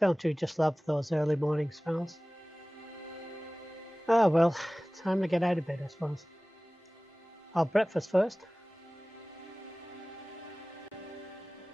Don't you just love those early morning smells? Ah, well, time to get out of bed, I suppose. I'll breakfast first.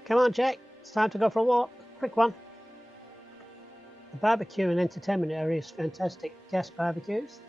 Come on, Jack. It's time to go for a walk. Quick one. The barbecue and entertainment area is fantastic. Gas barbecues.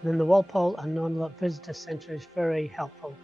And then the Walpole and Nornalup Visitor Centre is very helpful.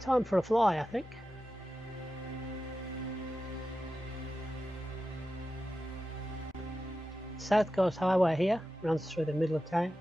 Time for a fly, I think. South Coast Highway here runs through the middle of town.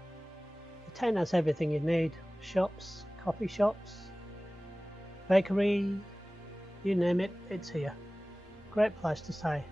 The town has everything you need shops, coffee shops, bakery, you name it, it's here. Great place to stay.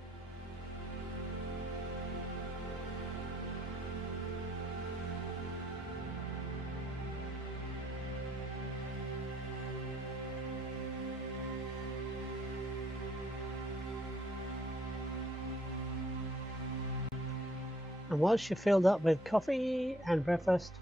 And once you're filled up with coffee and breakfast,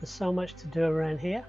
there's so much to do around here.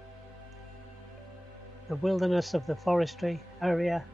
The wilderness of the forestry area.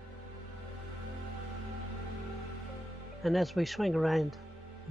And as we swing around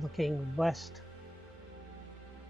looking west,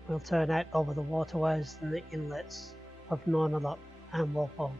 we'll turn out over the waterways and the inlets of Nornalup and Walpole.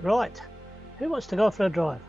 Right, who wants to go for a drive?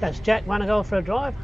Does Jack want to go for a drive?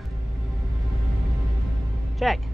Jack, do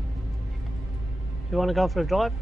you want to go for a drive?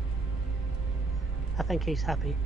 I think he's happy.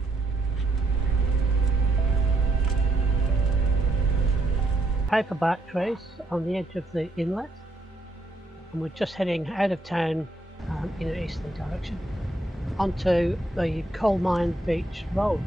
Paperbark trees on the edge of the inlet and we're just heading out of town um, in an easterly direction onto the Coal Mine Beach Road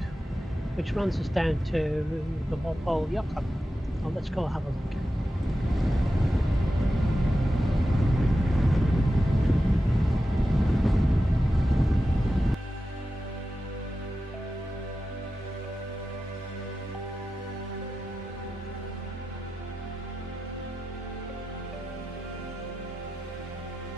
which runs us down to the Walpole Yacht. So let's go have a look.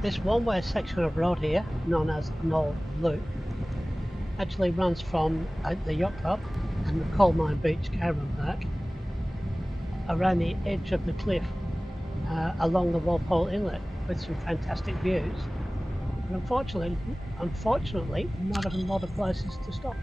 This one-way section of road here, known as Knoll Loop, actually runs from uh, the yacht club and the Coal Mine Beach caravan park around the edge of the cliff uh, along the Walpole Inlet with some fantastic views. And unfortunately, unfortunately, not a lot of places to stop.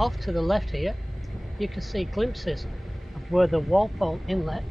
Off to the left here, you can see glimpses of where the Walpole Inlet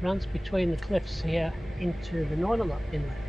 runs between the cliffs here into the Nornalup Inlet.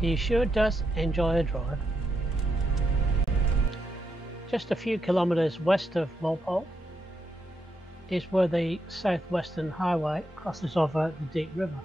He sure does enjoy a drive. Just a few kilometres west of Walpole is where the Southwestern Highway crosses over the Deep River.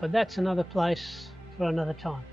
But that's another place for another time.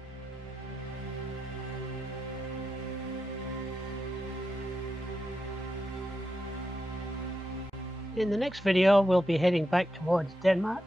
In the next video we'll be heading back towards Denmark.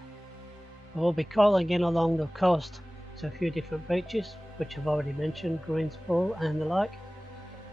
We'll be calling in along the coast to a few different beaches which I've already mentioned, Greens Pool and the like.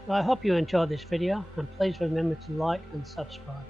I hope you enjoyed this video and please remember to like and subscribe.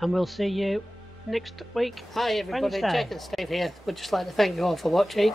And we'll see you next week. Hi everybody, Wednesday. Jack and Steve here. We'd just like to thank you all for watching.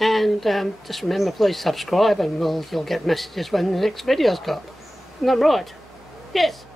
And um, just remember please subscribe and we'll, you'll get messages when the next video's got. Isn't that right? Yes!